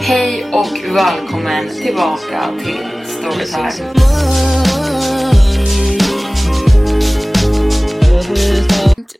Hej och välkommen tillbaka till Storytime.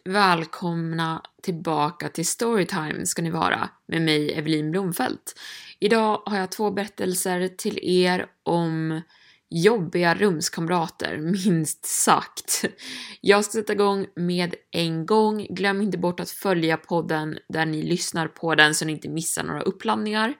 Välkomna tillbaka till Storytime ska ni vara med mig Evelin Blomfelt. Idag har jag två berättelser till er om jobbiga rumskamrater, minst sagt. Jag ska sätta igång med en gång. Glöm inte bort att följa podden där ni lyssnar på den så ni inte missar några uppladdningar.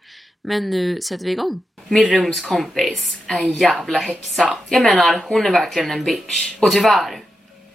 Men nu sätter vi igång. Min rumskompis är en jävla häxa. Jag menar, hon är verkligen en bitch. Och tyvärr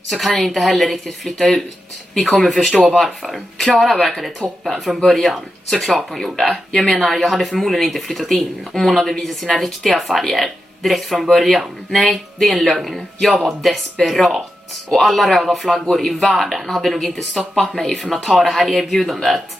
så kan jag inte heller riktigt flytta ut. Ni kommer förstå varför. Klara verkade toppen från början. Såklart hon gjorde. Jag menar, jag hade förmodligen inte flyttat in om hon hade visat sina riktiga färger direkt från början. Nej, det är en lögn. Jag var desperat. Och alla röda flaggor i världen hade nog inte stoppat mig från att ta det här erbjudandet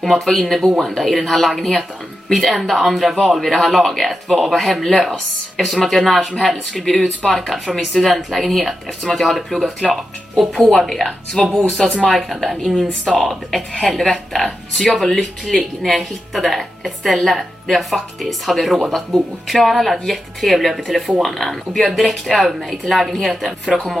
om att vara inneboende i den här lägenheten. Mitt enda andra val vid det här laget var att vara hemlös eftersom att jag när som helst skulle bli utsparkad från min studentlägenhet eftersom att jag hade pluggat klart. Och på det så var bostadsmarknaden i min stad ett helvete. Så jag var lycklig när jag hittade ett ställe där jag faktiskt hade råd att bo. Klara lät jättetrevlig över telefonen och bjöd direkt över mig till lägenheten för att komma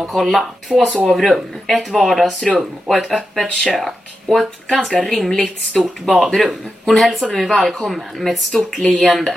och kolla. Två sovrum, ett vardagsrum och ett öppet kök och ett ganska rimligt stort badrum. Hon hälsade mig välkommen med ett stort leende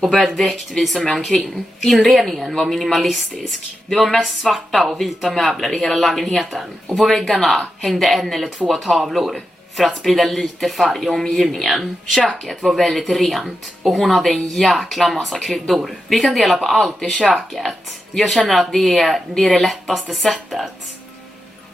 och började direkt visa mig omkring. Inredningen var minimalistisk. Det var mest svarta och vita möbler i hela lägenheten och på väggarna hängde en eller två tavlor för att sprida lite färg i omgivningen. Köket var väldigt rent och hon hade en jäkla massa kryddor. Vi kan dela på allt i köket. Jag känner att det är det, är det lättaste sättet.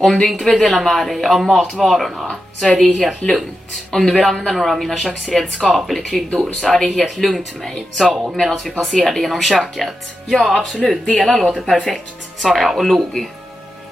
Om du inte vill dela med dig av matvarorna så är det helt lugnt. Om du vill använda några av mina köksredskap eller kryddor så är det helt lugnt för mig, sa hon medan vi passerade genom köket. Ja, absolut, dela låter perfekt, sa jag och log.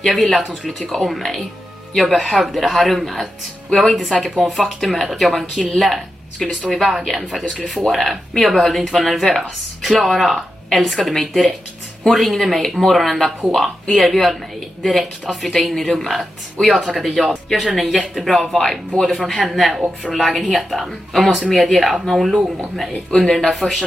Jag ville att hon skulle tycka om mig. Jag behövde det här rummet och jag var inte säker på om faktumet att jag var en kille skulle stå i vägen för att jag skulle få det. Men jag behövde inte vara nervös. Klara älskade mig direkt. Hon ringde mig morgonen därpå och erbjöd mig direkt att flytta in i rummet. Och jag tackade ja. Jag kände en jättebra vibe, både från henne och från lägenheten. Jag måste medge att när hon log mot mig under den där första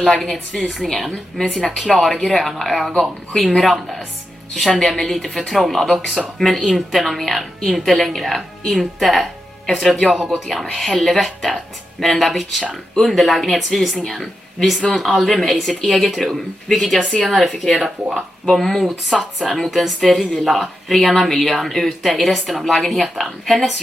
lägenhetsvisningen med sina klargröna ögon skimrandes så kände jag mig lite förtrollad också. Men inte något mer. Inte längre. Inte efter att jag har gått igenom helvetet med den där bitchen. Under lägenhetsvisningen visade hon aldrig mig i sitt eget rum, vilket jag senare fick reda på var motsatsen mot den sterila, rena miljön ute i resten av lägenheten. Hennes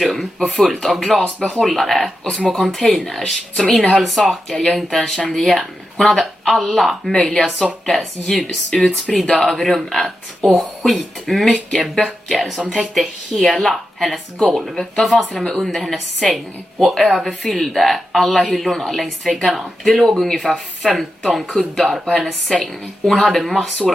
rum var fullt av glasbehållare och små containers som innehöll saker jag inte ens kände igen. Hon hade alla möjliga sorters ljus utspridda över rummet och skitmycket böcker som täckte hela hennes golv. De fanns till och med under hennes säng och överfyllde alla hyllorna längs väggarna. Det låg ungefär 15 kuddar på hennes säng och hon hade massor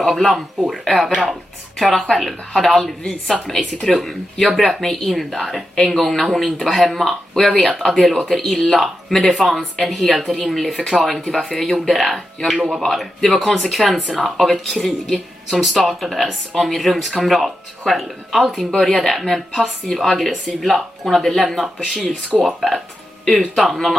av lampor överallt. Klara själv hade aldrig visat mig sitt rum. Jag bröt mig in där en gång när hon inte var hemma och jag vet att det låter illa, men det fanns en helt rimlig förklaring till varför jag gjorde det. Jag lovar. Det var konsekvenserna av ett krig som startades av min rumskamrat själv. Allting började med en passiv aggressiv lapp hon hade lämnat på kylskåpet utan någon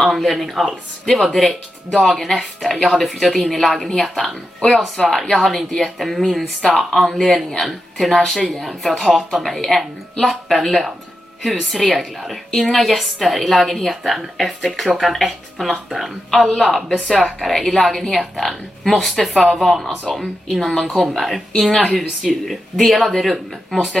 anledning alls. Det var direkt dagen efter jag hade flyttat in i lägenheten. Och jag svär, jag hade inte gett den minsta anledningen till den här tjejen för att hata mig än. Lappen löd. Husregler. Inga gäster i lägenheten efter klockan ett på natten. Alla besökare i lägenheten måste förvarnas om innan de kommer. Inga husdjur. Delade rum måste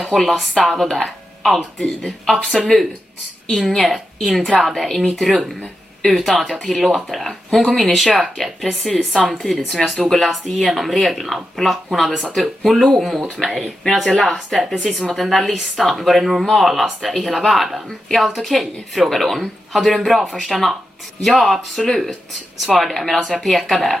hållas städade. Alltid. Absolut inget inträde i mitt rum utan att jag tillåter det. Hon kom in i köket precis samtidigt som jag stod och läste igenom reglerna på lapp hon hade satt upp. Hon log mot mig medan jag läste, precis som att den där listan var det normalaste i hela världen. Är allt okej? Okay? frågade hon. Hade du en bra första natt? Ja, absolut, svarade jag medan jag pekade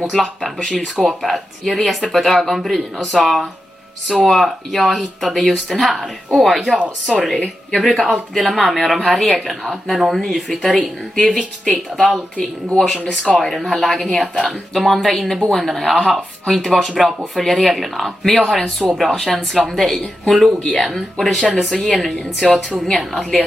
mot lappen på kylskåpet. Jag reste på ett ögonbryn och sa så jag hittade just den här. Åh, ja, sorry. Jag brukar alltid dela med mig av de här reglerna när någon ny flyttar in. Det är viktigt att allting går som det ska i den här lägenheten. De andra inneboendena jag har haft har inte varit så bra på att följa reglerna. Men jag har en så bra känsla om dig. Hon log igen och det kändes så genuint så jag var tvungen att le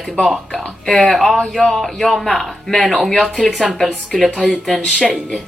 tillbaka. Uh, ja, ja, jag med. Men om jag till exempel skulle ta hit en tjej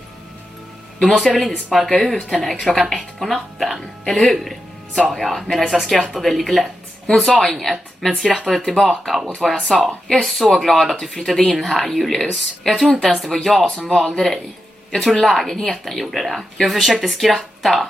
då måste jag väl inte sparka ut henne klockan ett på natten, eller hur? Sa jag medan jag skrattade lite lätt. Hon sa inget, men skrattade tillbaka åt vad jag sa. Jag är så glad att du flyttade in här Julius. Jag tror inte ens det var jag som valde dig. Jag tror lägenheten gjorde det. Jag försökte skratta,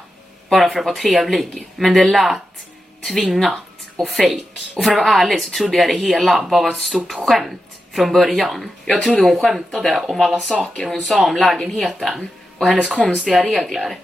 bara för att vara trevlig, men det lät tvingat och fake. Och för att vara ärlig så trodde jag det hela bara var ett stort skämt från början. Jag trodde hon skämtade om alla saker hon sa om lägenheten och hennes konstiga regler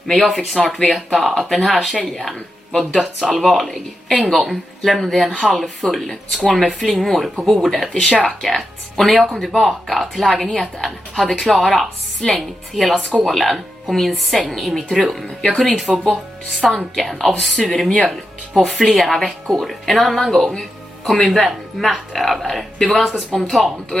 men jag fick snart veta att den här tjejen var dödsallvarlig. En gång lämnade jag en halvfull skål med flingor på bordet i köket och när jag kom tillbaka till lägenheten hade Klara slängt hela skålen på min säng i mitt rum. Jag kunde inte få bort stanken av surmjölk på flera veckor. En annan gång kom min vän Matt över. Det var ganska spontant och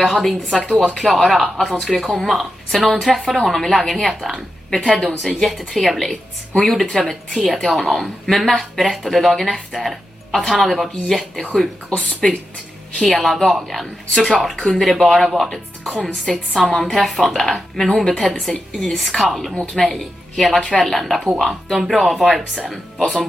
jag hade inte sagt åt Klara att han skulle komma. Sen när hon träffade honom i lägenheten betedde hon sig jättetrevligt. Hon gjorde till och med te till honom. Men Matt berättade dagen efter att han hade varit jättesjuk och spytt hela dagen. Såklart kunde det bara varit ett konstigt sammanträffande, men hon betedde sig iskall mot mig hela kvällen därpå. De bra vibesen var som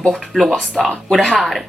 bortblåsta och det här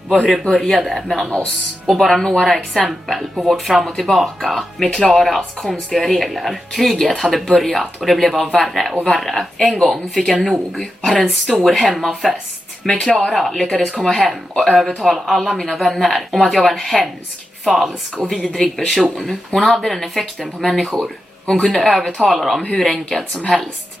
var hur det började mellan oss och bara några exempel på vårt fram och tillbaka med Klaras konstiga regler. Kriget hade börjat och det blev bara värre och värre. En gång fick jag nog och hade en stor hemmafest. Men Klara lyckades komma hem och övertala alla mina vänner om att jag var en hemsk, falsk och vidrig person. Hon hade den effekten på människor. Hon kunde övertala dem hur enkelt som helst.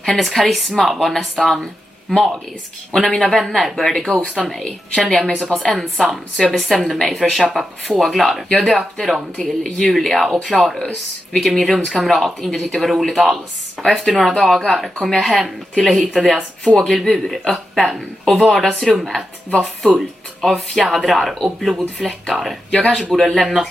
Hennes karisma var nästan magisk. Och när mina vänner började ghosta mig kände jag mig så pass ensam så jag bestämde mig för att köpa fåglar. Jag döpte dem till Julia och Klarus, vilket min rumskamrat inte tyckte var roligt alls. Och efter några dagar kom jag hem till att hitta deras fågelbur öppen och vardagsrummet var fullt av fjädrar och blodfläckar. Jag kanske borde ha lämnat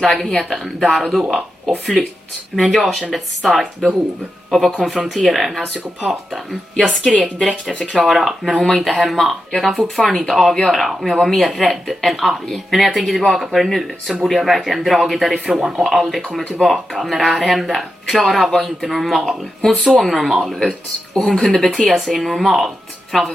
lägenheten där och då och flytt. Men jag kände ett starkt behov av att konfrontera den här psykopaten. Jag skrek direkt efter Klara, men hon var inte hemma. Jag kan fortfarande inte avgöra om jag var mer rädd än arg. Men när jag tänker tillbaka på det nu så borde jag verkligen dragit därifrån och aldrig kommit tillbaka när det här hände. Klara var inte normal. Hon såg normal ut och hon kunde bete sig normalt framför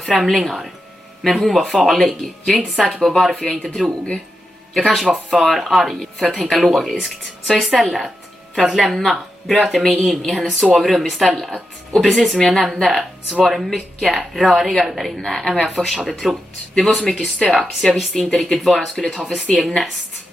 främlingar. Men hon var farlig. Jag är inte säker på varför jag inte drog. Jag kanske var för arg för att tänka logiskt. Så istället för att lämna bröt jag mig in i hennes sovrum istället. Och precis som jag nämnde så var det mycket rörigare där inne än vad jag först hade trott. Det var så mycket stök så jag visste inte riktigt vad jag skulle ta för steg näst.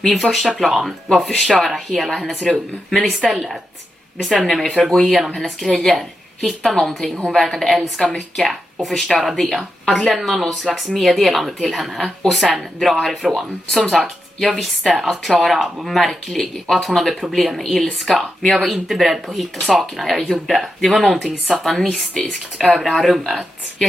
Min första plan var att förstöra hela hennes rum, men istället bestämde jag mig för att gå igenom hennes grejer hitta någonting hon verkade älska mycket och förstöra det. Att lämna något slags meddelande till henne och sen dra härifrån. Som sagt, jag visste att Klara var märklig och att hon hade problem med ilska, men jag var inte beredd på att hitta sakerna jag gjorde. Det var någonting satanistiskt över det här rummet. Jag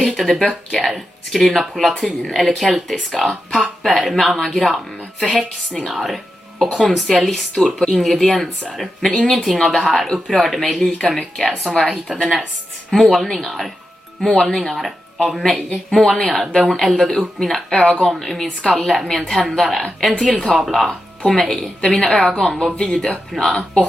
hittade böcker skrivna på latin eller keltiska, papper med anagram, förhäxningar, och konstiga listor på ingredienser. Men ingenting av det här upprörde mig lika mycket som vad jag hittade näst. Målningar. Målningar av mig. Målningar där hon eldade upp mina ögon ur min skalle med en tändare. En till tavla på mig där mina ögon var vidöppna och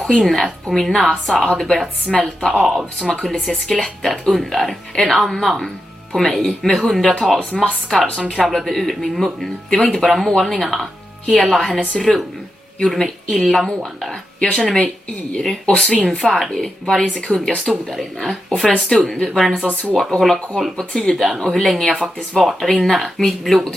skinnet på min näsa hade börjat smälta av så man kunde se skelettet under. En annan på mig med hundratals maskar som kravlade ur min mun. Det var inte bara målningarna, hela hennes rum gjorde mig illamående. Jag kände mig yr och svimfärdig varje sekund jag stod där inne. Och för en stund var det nästan svårt att hålla koll på tiden och hur länge jag faktiskt varit där inne. Mitt blod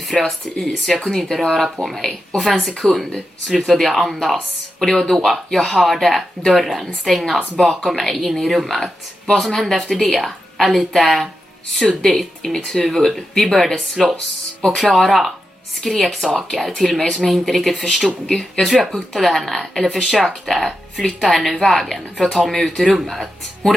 frös till is och jag kunde inte röra på mig. Och för en sekund slutade jag andas. Och det var då jag hörde dörren stängas bakom mig inne i rummet. Vad som hände efter det är lite suddigt i mitt huvud. Vi började slåss och Klara skrek saker till mig som jag inte riktigt förstod. Jag tror jag puttade henne eller försökte flytta henne ur vägen för att ta mig ut ur rummet. Hon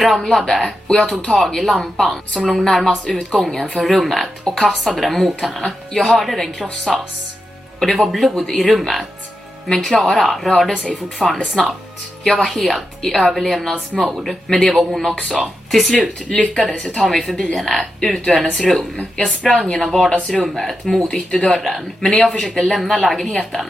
ramlade och jag tog tag i lampan som låg närmast utgången från rummet och kastade den mot henne. Jag hörde den krossas och det var blod i rummet men Klara rörde sig fortfarande snabbt. Jag var helt i överlevnadsmode, men det var hon också. Till slut lyckades jag ta mig förbi henne, ut ur hennes rum. Jag sprang genom vardagsrummet mot ytterdörren, men när jag försökte lämna lägenheten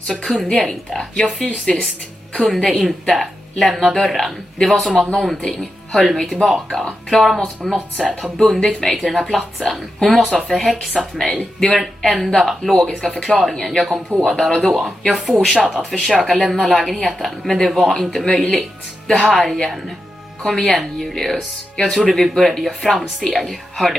så kunde jag inte. Jag fysiskt kunde inte lämna dörren. Det var som att någonting höll mig tillbaka. Klara måste på något sätt ha bundit mig till den här platsen. Hon måste ha förhäxat mig. Det var den enda logiska förklaringen jag kom på där och då. Jag fortsatte att försöka lämna lägenheten, men det var inte möjligt. Det här igen. Kom igen Julius. Jag trodde vi började göra framsteg, hörde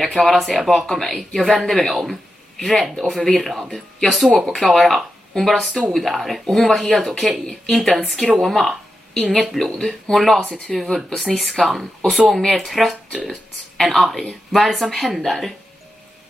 jag Klara säga bakom mig. Jag vände mig om, rädd och förvirrad. Jag såg på Klara. Hon bara stod där och hon var helt okej. Okay. Inte en skråma. Inget blod. Hon la sitt huvud på sniskan och såg mer trött ut än arg. Vad är det som händer?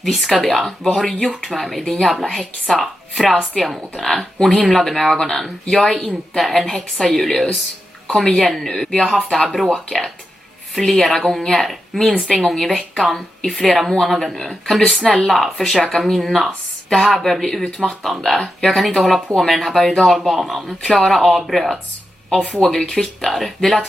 Viskade jag. Vad har du gjort med mig din jävla häxa? Fräste jag mot henne. Hon himlade med ögonen. Jag är inte en häxa Julius. Kom igen nu. Vi har haft det här bråket flera gånger. Minst en gång i veckan i flera månader nu. Kan du snälla försöka minnas? Det här börjar bli utmattande. Jag kan inte hålla på med den här berg dalbanan. Klara avbröts av fågelkvitter. Det lät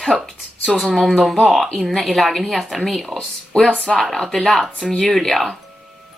högt, så som om de var inne i lägenheten med oss. Och jag svär att det lät som Julia.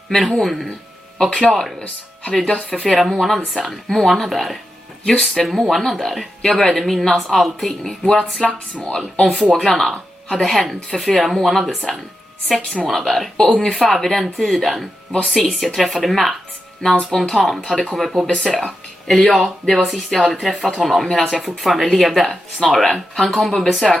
Men hon och Klarus hade dött för flera månader sedan. Månader. Just det, månader. Jag började minnas allting. Vårat slagsmål om fåglarna hade hänt för flera månader sedan. Sex månader. Och ungefär vid den tiden var sist jag träffade Matt när han spontant hade kommit på besök. Eller ja, det var sist jag hade träffat honom medan jag fortfarande levde, snarare. Han kom på besök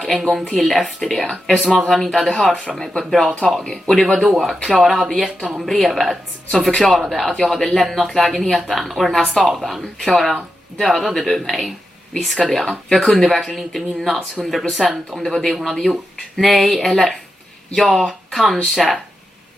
en gång till efter det, eftersom att han inte hade hört från mig på ett bra tag. Och det var då Klara hade gett honom brevet som förklarade att jag hade lämnat lägenheten och den här staven. Klara, dödade du mig? Viskade jag. Jag kunde verkligen inte minnas 100% om det var det hon hade gjort. Nej, eller ja, kanske.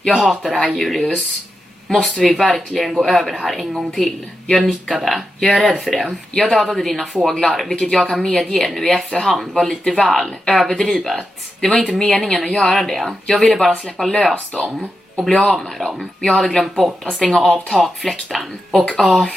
Jag hatar det här Julius. Måste vi verkligen gå över det här en gång till? Jag nickade. Jag är rädd för det. Jag dödade dina fåglar, vilket jag kan medge nu i efterhand var lite väl överdrivet. Det var inte meningen att göra det. Jag ville bara släppa lös dem och bli av med dem. Jag hade glömt bort att stänga av takfläkten. Och ja...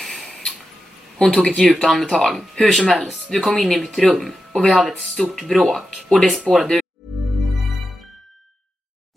hon tog ett djupt andetag. Hur som helst, du kom in i mitt rum och vi hade ett stort bråk och det spårade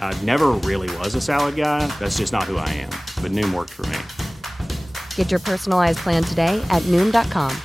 I never really was a salad guy. That's just not who I am. But Noom worked for me. Get your personalized plan today at Noom.com.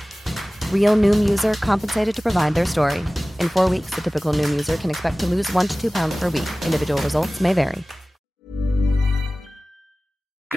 Real Noom user compensated to provide their story. In four weeks, the typical Noom user can expect to lose one to two pounds per week. Individual results may vary.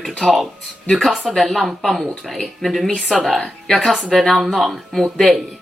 Totalt. Du kastade en lampa mot mig, men du missade. Jag kastade en annan mot dig.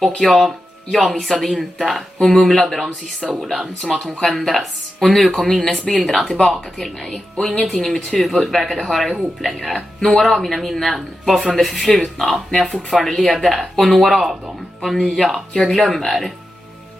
Och jag, jag missade inte. Hon mumlade de sista orden, som att hon skämdes. Och nu kom minnesbilderna tillbaka till mig. Och ingenting i mitt huvud verkade höra ihop längre. Några av mina minnen var från det förflutna, när jag fortfarande levde. Och några av dem var nya. Jag glömmer.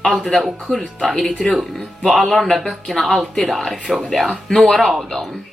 Allt det där okulta i ditt rum. Var alla de där böckerna alltid där? Frågade jag. Några av dem.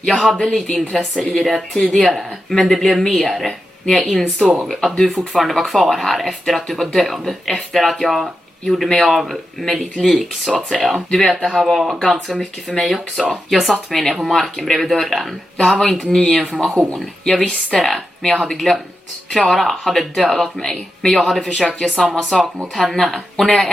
Jag hade lite intresse i det tidigare, men det blev mer när jag insåg att du fortfarande var kvar här efter att du var död. Efter att jag gjorde mig av med ditt lik så att säga. Du vet, det här var ganska mycket för mig också. Jag satt mig ner på marken bredvid dörren. Det här var inte ny information. Jag visste det, men jag hade glömt. Klara hade dödat mig, men jag hade försökt göra samma sak mot henne. Och när jag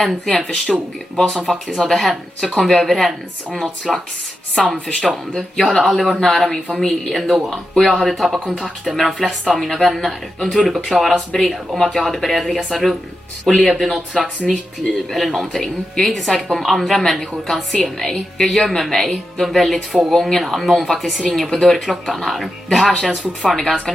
äntligen förstod vad som faktiskt hade hänt så kom vi överens om något slags samförstånd. Jag hade aldrig varit nära min familj ändå och jag hade tappat kontakten med de flesta av mina vänner. De trodde på Klaras brev om att jag hade börjat resa runt och levde något slags nytt liv eller någonting. Jag är inte säker på om andra människor kan se mig. Jag gömmer mig de väldigt få gångerna någon faktiskt ringer på dörrklockan här. Det här känns fortfarande ganska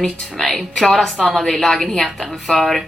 nytt för mig. Klara stannade i lägenheten för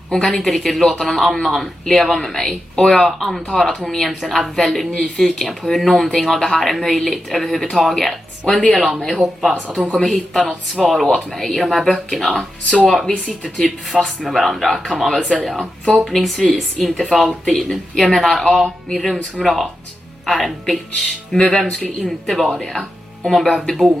hon kan inte riktigt låta någon annan leva med mig. Och jag antar att hon egentligen är väldigt nyfiken på hur någonting av det här är möjligt överhuvudtaget. Och en del av mig hoppas att hon kommer hitta något svar åt mig i de här böckerna. Så vi sitter typ fast med varandra kan man väl säga. Förhoppningsvis inte för alltid. Jag menar, ja, min rumskamrat är en bitch. Men vem skulle inte vara det? Om man behövde bo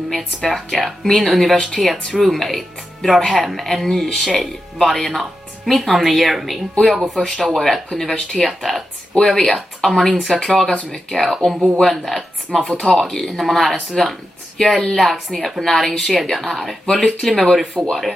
med ett spöke. Min universitetsroommate drar hem en ny tjej varje natt. Mitt namn är Jeremy och jag går första året på universitetet. Och jag vet att man inte ska klaga så mycket om boendet man får tag i när man är en student. Jag är lägst ner på näringskedjan här. Var lycklig med vad du får.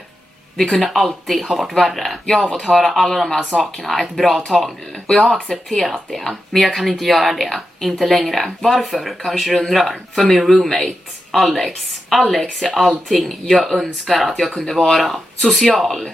Det kunde alltid ha varit värre. Jag har fått höra alla de här sakerna ett bra tag nu och jag har accepterat det. Men jag kan inte göra det, inte längre. Varför kanske du undrar? För min roommate, Alex. Alex är allting jag önskar att jag kunde vara. Social,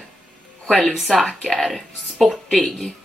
självsäker, sportig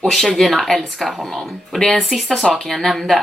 och tjejerna älskar honom. Och det är den sista saken jag nämnde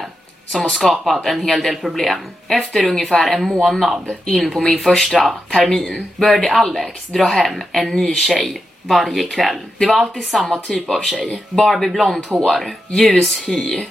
som har skapat en hel del problem. Efter ungefär en månad in på min första termin började Alex dra hem en ny tjej varje kväll. Det var alltid samma typ av tjej. Barbieblont hår, ljus hy,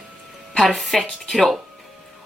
perfekt kropp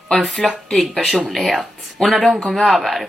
och en flörtig personlighet. Och när de kom över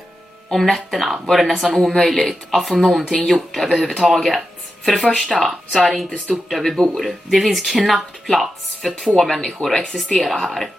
om nätterna var det nästan omöjligt att få någonting gjort överhuvudtaget. För det första så är det inte stort där vi bor. Det finns knappt plats för två människor att existera här.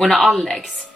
Och när Alex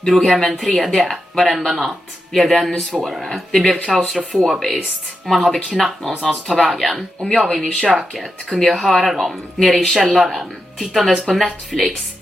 drog hem en tredje varenda natt blev det ännu svårare. Det blev klaustrofobiskt och man hade knappt någonstans att ta vägen. Om jag var inne i köket kunde jag höra dem nere i källaren tittandes på Netflix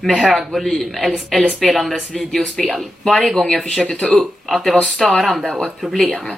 med hög volym eller, eller spelandes videospel. Varje gång jag försökte ta upp att det var störande och ett problem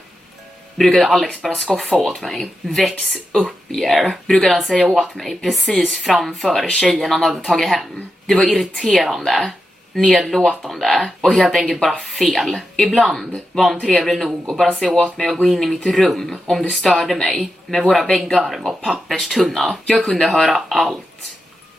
brukade Alex bara skoffa åt mig. Väx upp Jer, brukade han säga åt mig precis framför tjejen han hade tagit hem. Det var irriterande, nedlåtande och helt enkelt bara fel. Ibland var han trevlig nog att bara se åt mig att gå in i mitt rum om det störde mig. Men våra väggar var papperstunna. Jag kunde höra allt.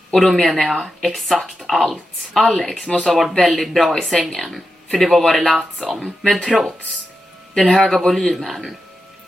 Och då menar jag exakt allt. Alex måste ha varit väldigt bra i sängen, för det var vad det lät som. Men trots den höga volymen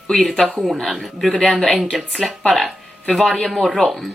och irritationen brukade jag ändå enkelt släppa det. För varje morgon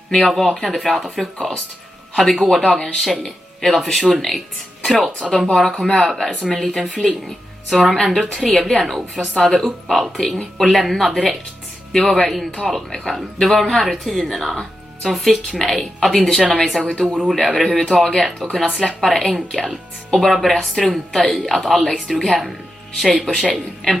när jag vaknade för att äta frukost hade gårdagens tjej redan försvunnit. Trots att de bara kom över som en liten fling så var de ändå trevliga nog för att städa upp allting och lämna direkt. Det var vad jag intalade mig själv. Det var de här rutinerna som fick mig att inte känna mig särskilt orolig överhuvudtaget och kunna släppa det enkelt och bara börja strunta i att Alex drog hem tjej på tjej. En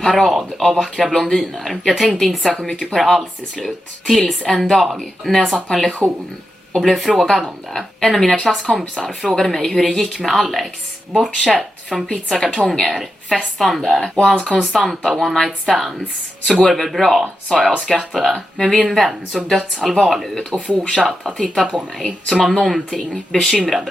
parad av vackra blondiner. Jag tänkte inte särskilt mycket på det alls till slut. Tills en dag när jag satt på en lektion och blev frågad om det. En av mina klasskompisar frågade mig hur det gick med Alex. Bortsett från pizzakartonger, festande och hans konstanta one night stands så går det väl bra, sa jag och skrattade. Men min vän såg dödsallvarlig ut och fortsatte att titta på mig som om någonting bekymrade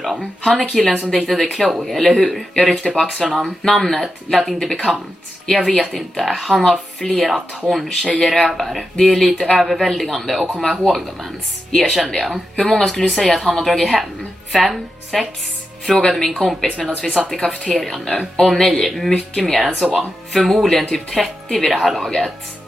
dem. Han är killen som dejtade Chloe, eller hur? Jag ryckte på axlarna. Namnet lät inte bekant. Jag vet inte, han har flera ton tjejer över. Det är lite överväldigande att komma ihåg dem ens, erkände jag. Hur många skulle du säga att han har dragit hem? Fem? Sex? Frågade min kompis medan vi satt i kafeterian nu. Och nej, mycket mer än så. Förmodligen typ 30 vid det här laget.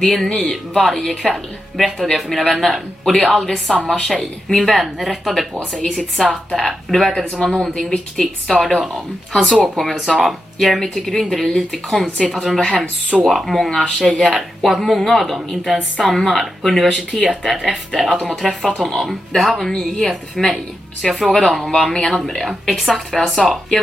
Det är en ny varje kväll, berättade jag för mina vänner. Och det är aldrig samma tjej. Min vän rättade på sig i sitt säte och det verkade som att någonting viktigt störde honom. Han såg på mig och sa Jeremy, tycker du inte det är lite konstigt att de drar hem så många tjejer? Och att många av dem inte ens stannar på universitetet efter att de har träffat honom. Det här var nyheter för mig, så jag frågade honom vad han menade med det. Exakt vad jag sa. Jag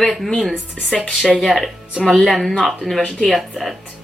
vet minst sex tjejer som har lämnat universitetet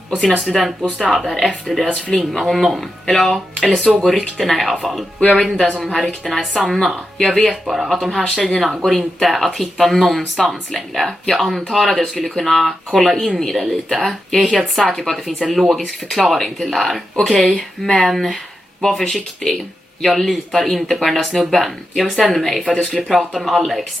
och sina studentbostäder efter deras fling med honom. Eller ja, eller så går ryktena i alla fall. Och jag vet inte ens om de här ryktena är sanna. Jag vet bara att de här tjejerna går inte att hitta någonstans längre. Jag antar att jag skulle kunna kolla in i det lite. Jag är helt säker på att det finns en logisk förklaring till det här. Okej, okay, men var försiktig. Jag litar inte på den där snubben. Jag bestämde mig för att jag skulle prata med Alex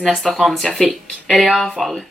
nästa chans jag fick. Eller i alla fall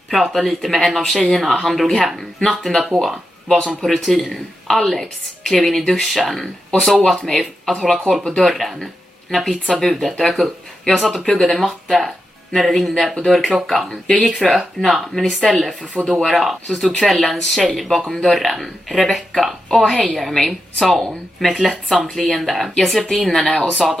prata lite med en av tjejerna han drog hem natten därpå var som på rutin. Alex klev in i duschen och sa åt mig att hålla koll på dörren när pizzabudet dök upp. Jag satt och pluggade matte när det ringde på dörrklockan. Jag gick för att öppna, men istället för Fodora så stod kvällens tjej bakom dörren. Rebecca. Åh hej Jeremy, sa hon med ett lättsamt leende. Jag släppte in henne och sa att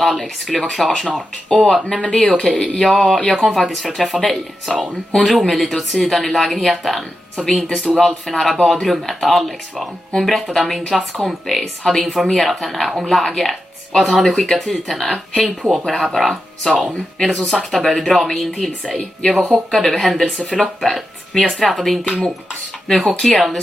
Alex skulle vara klar snart. Åh, nej men det är okej. Jag, jag kom faktiskt för att träffa dig, sa hon. Hon drog mig lite åt sidan i lägenheten så att vi inte stod allt för nära badrummet där Alex var. Hon berättade att min klasskompis hade informerat henne om läget och att han hade skickat hit henne. Häng på på det här bara, sa hon medan hon sakta började dra mig in till sig. Jag var chockad över händelseförloppet, men jag strätade inte emot. Den chockerande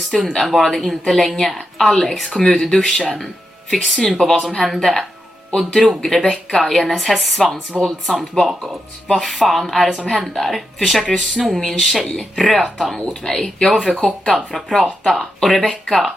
stunden varade inte länge. Alex kom ut ur duschen, fick syn på vad som hände och drog Rebecca i hennes hästsvans våldsamt bakåt. Vad fan är det som händer? Försöker du sno min tjej? Röt han mot mig. Jag var för chockad för att prata och Rebecca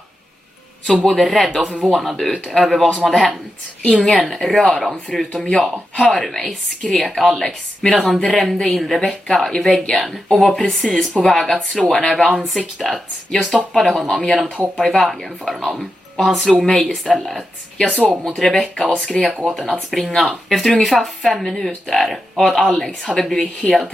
såg både rädd och förvånad ut över vad som hade hänt. Ingen rör dem förutom jag. Hör du mig? skrek Alex medan han drämde in Rebecca i väggen och var precis på väg att slå henne över ansiktet. Jag stoppade honom genom att hoppa i vägen för honom och han slog mig istället. Jag såg mot Rebecca och skrek åt henne att springa. Efter ungefär fem minuter av att Alex hade blivit helt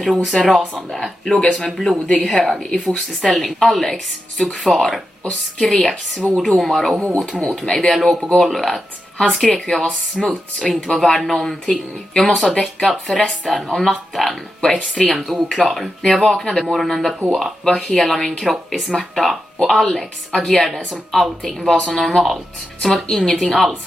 rosenrasande låg jag som en blodig hög i fosterställning. Alex stod kvar och skrek svordomar och hot mot mig där jag låg på golvet. Han skrek hur jag var smuts och inte var värd någonting. Jag måste ha däckat för resten av natten var extremt oklar. När jag vaknade morgonen därpå var hela min kropp i smärta och Alex agerade som allting var så normalt. Som att ingenting alls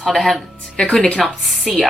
hade hänt. Jag kunde knappt se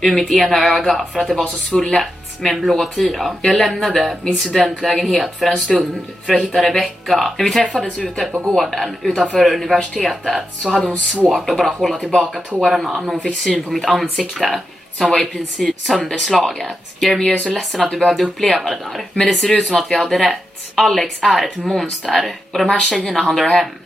ur mitt ena öga för att det var så svullet med en blå tira. Jag lämnade min studentlägenhet för en stund för att hitta Rebecca. När vi träffades ute på gården utanför universitetet så hade hon svårt att bara hålla tillbaka tårarna när hon fick syn på mitt ansikte som var i princip sönderslaget. Jeremy, jag är så ledsen att du behövde uppleva det där. Men det ser ut som att vi hade rätt. Alex är ett monster och de här tjejerna han drar hem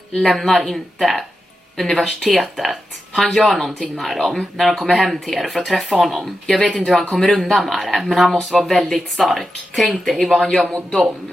lämnar inte universitetet. Han gör någonting med dem när de kommer hem till er för att träffa honom. Jag vet inte hur han kommer undan med det, men han måste vara väldigt stark. Tänk dig vad han gör mot dem.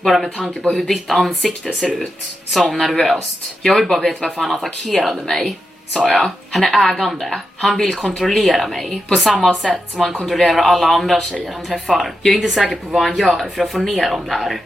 Bara med tanke på hur ditt ansikte ser ut, sa hon nervöst. Jag vill bara veta varför han attackerade mig, sa jag. Han är ägande. Han vill kontrollera mig på samma sätt som han kontrollerar alla andra tjejer han träffar. Jag är inte säker på vad han gör för att få ner dem där.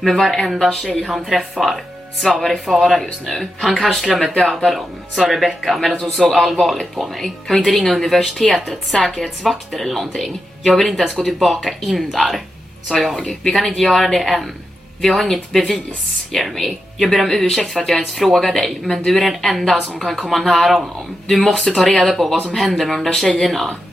Men varenda tjej han träffar svävar i fara just nu. Han kanske till och med dödar dem, sa Rebecca medan hon såg allvarligt på mig. Kan vi inte ringa universitetets säkerhetsvakter eller någonting? Jag vill inte ens gå tillbaka in där, sa jag. Vi kan inte göra det än. Vi har inget bevis, Jeremy. Jag ber om ursäkt för att jag ens frågar dig, men du är den enda som kan komma nära honom. Du måste ta reda på vad som händer med de där tjejerna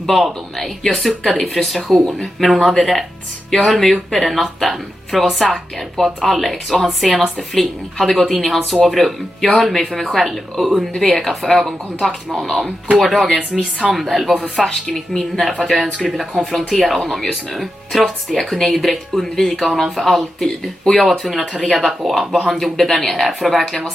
bad om mig. Jag suckade i frustration, men hon hade rätt. Jag höll mig uppe den natten för att vara säker på att Alex och hans senaste fling hade gått in i hans sovrum. Jag höll mig för mig själv och undvek att få ögonkontakt med honom. Gårdagens misshandel var för färsk i mitt minne för att jag ens skulle vilja konfrontera honom just nu. Trots det kunde jag ju direkt undvika honom för alltid och jag var tvungen att ta reda på vad han gjorde där nere för att verkligen vara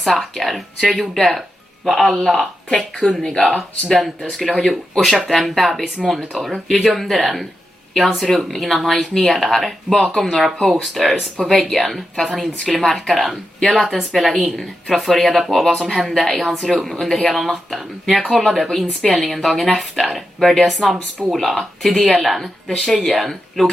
säker. Så jag gjorde vad alla techkunniga studenter skulle ha gjort och köpte en bebismonitor. Jag gömde den i hans rum innan han gick ner där, bakom några posters på väggen för att han inte skulle märka den. Jag lät den spela in för att få reda på vad som hände i hans rum under hela natten. När jag kollade på inspelningen dagen efter började jag snabbspola till delen där tjejen låg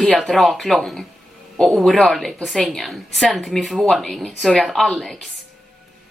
helt raklång och orörlig på sängen. Sen till min förvåning såg jag att Alex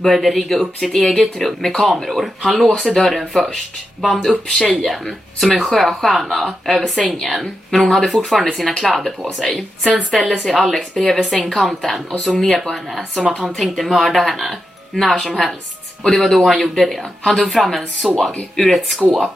började rigga upp sitt eget rum med kameror. Han låste dörren först, band upp tjejen som en sjöstjärna över sängen, men hon hade fortfarande sina kläder på sig. Sen ställde sig Alex bredvid sängkanten och såg ner på henne som att han tänkte mörda henne när som helst. Och det var då han gjorde det. Han tog fram en såg ur ett skåp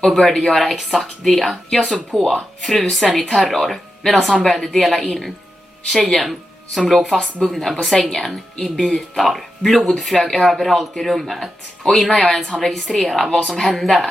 och började göra exakt det. Jag såg på, frusen i terror, medan han började dela in tjejen som låg fastbunden på sängen i bitar. Blod flög överallt i rummet och innan jag ens hann registrera vad som hände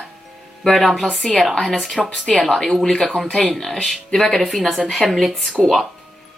började han placera hennes kroppsdelar i olika containers. Det verkade finnas ett hemligt skåp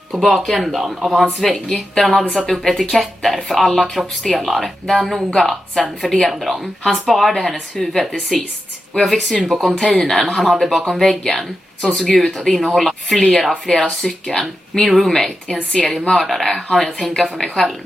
på bakändan av hans vägg där han hade satt upp etiketter för alla kroppsdelar där han noga sen fördelade dem. Han sparade hennes huvud till sist och jag fick syn på containern han hade bakom väggen som såg ut att innehålla flera, flera stycken. Min roommate är en seriemördare, hann jag tänka för mig själv.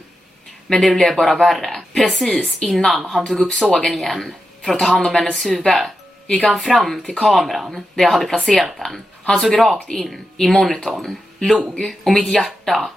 Men det blev bara värre. Precis innan han tog upp sågen igen för att ta hand om hennes huvud gick han fram till kameran där jag hade placerat den. Han såg rakt in i monitorn, log och mitt hjärta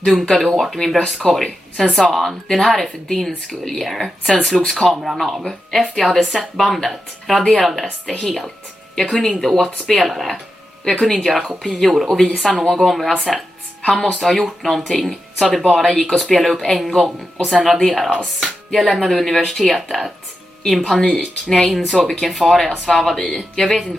dunkade hårt i min bröstkorg. Sen sa han, den här är för din skull Jer. Sen slogs kameran av. Efter jag hade sett bandet raderades det helt. Jag kunde inte återspela det och jag kunde inte göra kopior och visa någon vad jag sett. Han måste ha gjort någonting så att det bara gick att spela upp en gång och sen raderas. Jag lämnade universitetet i en panik när jag insåg vilken fara jag svävade i. Jag vet inte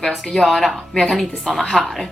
vad jag ska göra, men jag kan inte stanna här.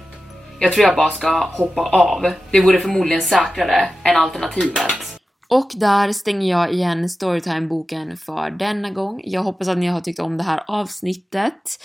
Jag tror jag bara ska hoppa av. Det vore förmodligen säkrare än alternativet. Och där stänger jag igen Storytime-boken för denna gång. Jag hoppas att ni har tyckt om det här avsnittet.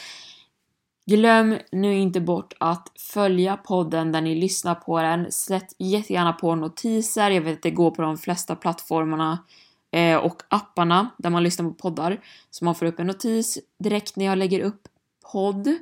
Glöm nu inte bort att följa podden där ni lyssnar på den. Sätt jättegärna på notiser. Jag vet att det går på de flesta plattformarna eh, och apparna där man lyssnar på poddar. Så man får upp en notis direkt när jag lägger upp podd.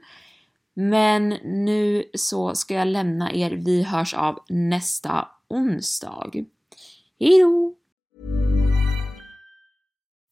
Men nu så ska jag lämna er. Vi hörs av nästa onsdag. Hejdå!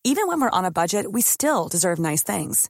Even when we're on a budget we still deserve nice things.